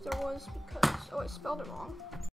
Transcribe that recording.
there was because, oh, I spelled it wrong.